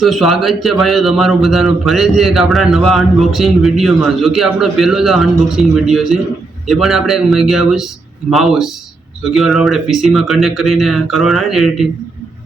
તો સ્વાગત છે ભાઈઓ તમારું બધાનું. ફરીથી એક આપણા નવા અનબોક્સિંગ વિડીયોમાં. જો કે આપણો પહેલો જ અનબોક્સિંગ વીડિયો છે. એ પણ આપણે એક મેગાબુસ માઉસ જો કે આપણે પીસીમાં કનેક્ટ કરીને કરવાના હોય ને એડિટિંગ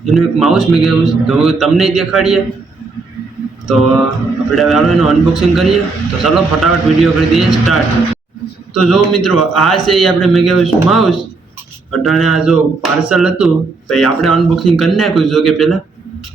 એનું એક માઉસ મેગાબુસ તો તમને દેખાડીએ. તો આપણે હાલો એનું અનબોક્સિંગ કરીએ. તો ચાલો ફટાફટ વીડિયો કરી દઈએ સ્ટાર્ટ તો જો મિત્રો, આ છે એ આપણે મેગાબુસ માઉસ અટાણે આ જો પાર્સલ હતું, તો એ આપણે અનબોક્સિંગ કરી નાખ્યું. જો કે પહેલાં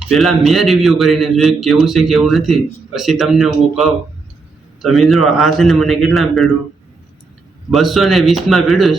પહેલાં મેં રિવ્યૂ કરીને જોયું કેવું છે, કેવું નથી. પછી તમને હું કહું. તો મિત્રો, આ છે ને મને કેટલા પડ્યું? બસો ને વીસમાં પડ્યું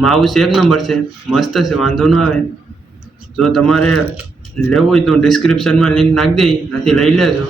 માઉસ એક નંબર છે. મસ્ત છે, વાંધો ન આવે. જો તમારે લેવું હોય તો ડિસ્ક્રિપ્શનમાં લિંક નાખી દઈ નથી લઈ લેજો.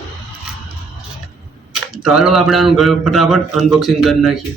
તો હાલો આપણે આનું ફટાફટ અનબોક્સિંગ કરી નાખીએ.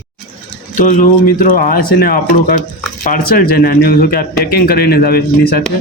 તો જો મિત્રો, આ છે ને આપણું કાંઈક પાર્સલ છે ને આને જો કે આ પેકિંગ કરીને જ આવે એની સાથે.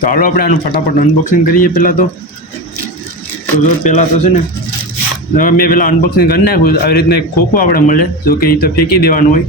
તો હાલો આપણે આનું ફટાફટ અનબોક્સિંગ કરીએ પહેલાં તો. તો જો પહેલાં તો છે ને મેં પહેલાં અનબોક્સિંગ કરી નાખ્યું, આવી રીતના ખોખું આપણે મળે, જો કે એ તો ફેંકી દેવાનું હોય.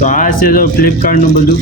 તો આ છે જો ફ્લિપકાર્ટનું બધું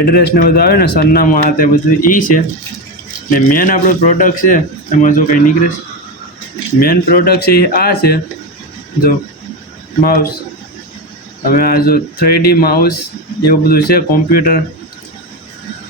એડ્રેસ ને બધું આવે ને, સરનામું, આ તે બધું એ છે. ને મેન આપણો પ્રોડક્ટ છે, એમાં જો કંઈ નીકળે મેન પ્રોડક્ટ છે એ આ છે, જો માઉસ હવે આ જો થ્રીડી માઉસ એવું બધું છે કોમ્પ્યુટર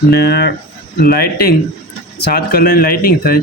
ને લાઇટિંગ, સાત કલરની લાઇટિંગ થાય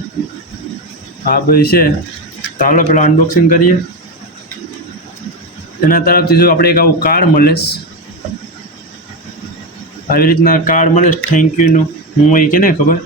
આ ભાઈ છે. તો હાલો પેલા અનબોક્સિંગ કરીએ. એના તરફથી જો આપણે એક આવું કાર્ડ મળે. આવી રીતના કાર્ડ મળે. થેન્ક યુનું હું એ કે ને ખબર?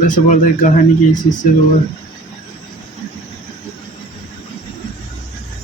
બસ ખબર થાય કહાની કે શિષ્ય ખબર.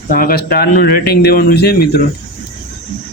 તો આગળ સ્ટારનું રેટિંગ દેવાનું છે મિત્રો.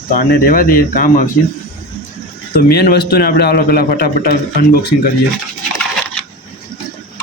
તો આને દેવા દઈએ. કામ આવશે. તો મેન વસ્તુને આપણે હાલો પહેલાં ફટાફટ અનબોક્સિંગ કરીએ.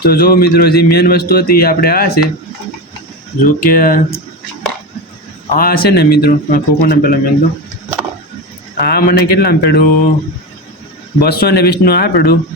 તો જો મિત્રો, જે મેઇન વસ્તુ હતી એ આપણે આ છે. જો કે આ છે ને મિત્રો ખોખોને પહેલાં મેં દો આ મને કેટલામાં પડ્યું? બસો ને વીસનું આ પડ્યું.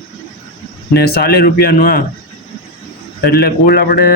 ને સાલી રૂપિયાનું આ. એટલે કુલ આપણે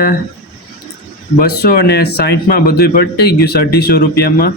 બસો અને સાહીઠમાં બધું પટી ગયું છે અઢીસો રૂપિયામાં.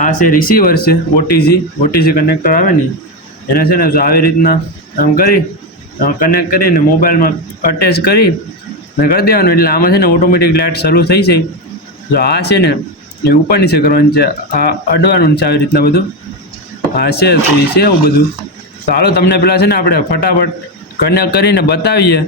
આ છે રિસીવર છે ઓટીજી ઓટીજી કનેક્ટર આવે ને, એને છે ને જો આવી રીતના આમ કરી કનેક્ટ કરીને મોબાઈલમાં અટેચ કરી ને કરી દેવાનું. એટલે આમાં છે ને ઓટોમેટિક લાઇટ શરૂ થઈ જાય. જો આ છે ને, એ ઉપર નીચે કરવાનું છે, આ અડવાનું છે આવી રીતના બધું. આ છે, તો એ છે એવું બધું. હાલો તમને પેલા છે ને આપણે ફટાફટ કનેક્ટ કરીને બતાવીએ.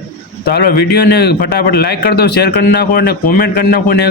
તો હાલો વિડીયોને ફટાફટ લાઇક કરી દો શેર કરી નાખો અને કોમેન્ટ કરી નાખો ને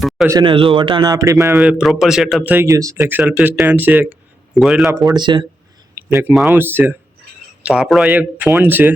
છે ને, જો વટાણા આપણી પાસે પ્રોપર સેટઅપ થઈ ગયું છે. એક સેલ્ફી સ્ટેન્ડ છે, એક ગોરેલા પોડ છે, એક માઉસ છે. તો આપણો એક ફોન છે.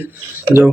જો,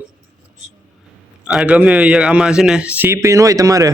આ ગમે આમાં છે ને સી પિન હોય તમારે,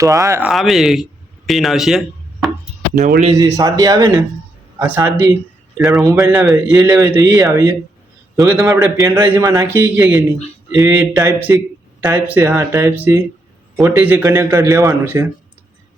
તો આ આવી પિન આવશે. ને ઓલી જે સાદી આવે ને, આ સાદી, એટલે આપણે મોબાઈલ ના આવે, એ લેવાય તો એ આવીએ જો કે તમે આપણે પેનડ્રાઈવમાં નાખી કે નહીં? એ ટાઈપ સી ટાઈપ સી હા ટાઈપ સી ઓટીજી કનેક્ટર લેવાનું છે.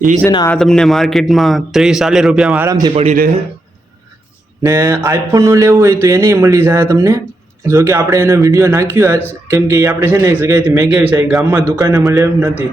એ છે ને આ તમને માર્કેટમાં ત્રીસ ચાલીસ રૂપિયામાં આરામથી પડી રહે. ને આઈફોનનું લેવું હોય તો એને મળી જાય તમને. જો કે આપણે એનો વીડિયો નાખ્યો આજ, કેમ કે એ આપણે છે ને એક જગ્યાએથી મેગાવીશ આ ગામમાં દુકાને મળે એમ નથી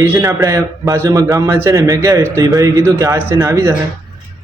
એ છે ને આપણે બાજુમાં ગામમાં છે ને મેગાવીશ તો એ ભાઈ કીધું કે આજ છે ને આવી જશે.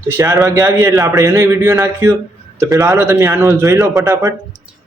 તો ચાર વાગે આવીએ એટલે આપણે એનો વીડિયો નાખ્યો. તો પેલા હાલો તમે આનો જોઈ લો ફટાફટ.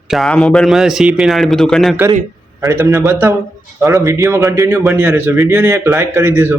કે આ મોબાઈલમાં સી પિન બધું કનેક્ટ કરી. અને તમને બતાવો. ચાલો વિડીયોમાં કન્ટિન્યુ બન્યા રહેશો. વિડીયોને એક લાઇક કરી દેશો.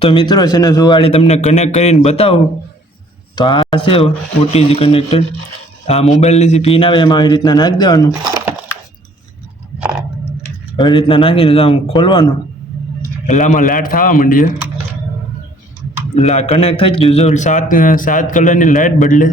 તો મિત્રો છે ને, સુવાળી તમને કનેક્ટ કરીને બતાવું. તો આ છે ઓટીજી કનેક્ટેડ આ મોબાઈલની જે પિન આવે એમાં આવી રીતના નાખી દેવાનું. આવી રીતના નાખીને આમ ખોલવાનું. એટલે આમાં લાઇટ થવા માંડી એટલે કનેક્ટ થઈ ગયું. જો સાત સાત કલરની લાઇટ બદલે.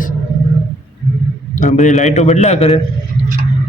બધી લાઇટો બદલ્યા કરે.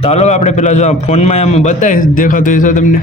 ચાલો આપણે પેલા જો ફોનમાં એમ બતાવીશ, દેખાતું હશે તમને.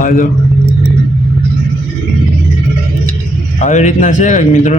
હા આવી રીતના છે કંઈક, મિત્રો?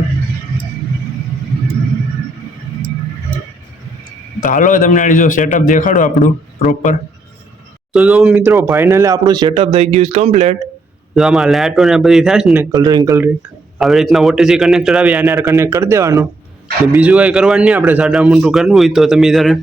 તો હાલો તમને આડી જો સેટઅપ દેખાડો આપણું પ્રોપર તો જો મિત્રો ફાઇનલી આપણું સેટઅપ થઈ ગયું છે કમ્પ્લેટ જો આમાં લાઇટો ને બધી થાય છે ને કલરિંગ કલરિંગ આવી રીતના ઓટીસી કનેક્ટર આવી આને કનેક્ટ કરી દેવાનું. ને બીજું કંઈ કરવાનું નહીં, આપણે સાડા મોટું કરવું હોય તો તમે ત્યારે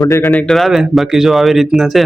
ઓટી કનેક્ટર આવે, બાકી જો આવી રીતના છે,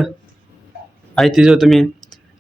અહીંથી જો તમે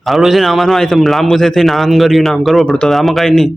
આવડું છે ને, આમાં અહીં તમે લાંબુ થઈ થઈને આમ કર્યું આમ કરવો પડતો આમાં કાંઈ નહીં.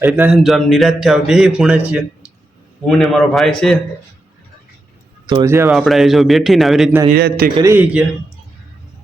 આ રીતના છે ને, જો આમ નિરાશ થયા બે ખૂણે છીએ. હું ને મારો ભાઈ છે. તો છે આપણે જો બેઠીને આવી રીતના નિરાશથી કરી ગયા.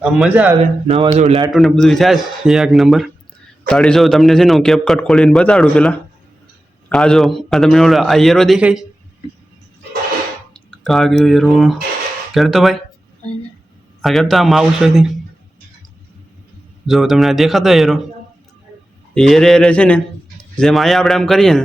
આમ મજા આવે. નવા જો લાટું ને બધું થાય છે, એક નંબર. તાળી જો તમને છે ને, હું કેપકટ ખોલીને બતાડું પેલા. આ જો, આ તમને ઓલો આ યરો દેખાય? કા ગયો યરો કરતો ભાઈ? આ કરતો આ માઉસ હતી જો, તમને આ દેખાતો યરો એરે એરે છે ને, જેમ અહીંયા આપણે આમ કરીએ ને,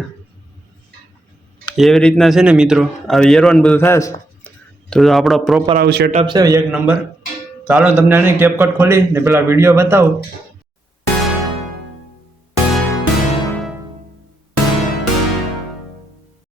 એવી રીતના છે ને મિત્રો, આ યરો ને બધું થાય તો આપણો પ્રોપર આવું સેટઅપ છે, એક નંબર ચાલો તમને આને કેપકટ ખોલી, ને પેલા વીડિયો બતાવો.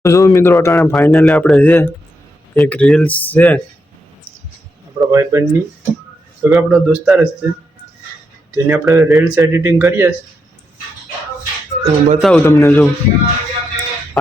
જો મિત્રો અટાણે ફાઇનલી આપણે છે એક રીલ્સ છે આપણા ભાઈબંધની તો કે આપણો દોસ્તાર જ છે તેને આપણે રીલ્સ એડિટિંગ કરીએ છીએ. તો હું બતાવું તમને જો.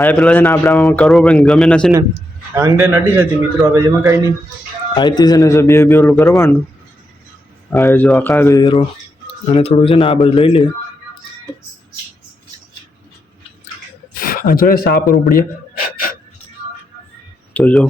આ પેલા છે ને આપણે આમાં કરવો પણ ગમે ના છે ને. આંગળે નડી હતી મિત્રો હવે એમાં કાંઈ નહીં. આઈતી છે ને જો બે બે ઓલું કરવાનું. આ જો આખા ગયો અને થોડું છે ને આ બાજુ લઈ લે. આ જોઈએ સાપ ઉપડીએ તો જો,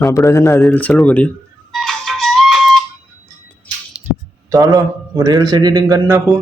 આપણે છે ને રીલ ચાલુ કરીએ. ચાલો, હું રીલ્સ એડિટિંગ કરી નાખું.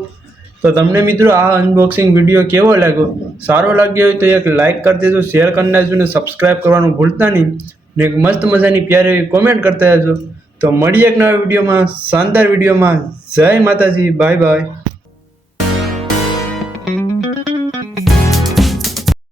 તો તમને મિત્રો આ અનબોક્સિંગ વીડિયો કેવો લાગ્યો? સારો લાગ્યો હોય તો એક લાઇક કરી દેજો શેર કરી નાખજો ને સબસ્ક્રાઈબ કરવાનું ભૂલતા નહીં. ને એક મસ્ત મજાની પ્યારે એવી કોમેન્ટ કરતા રહેજો. તો મળીએ એક નવા વિડીયોમાં શાનદાર વિડીયોમાં જય માતાજી બાય બાય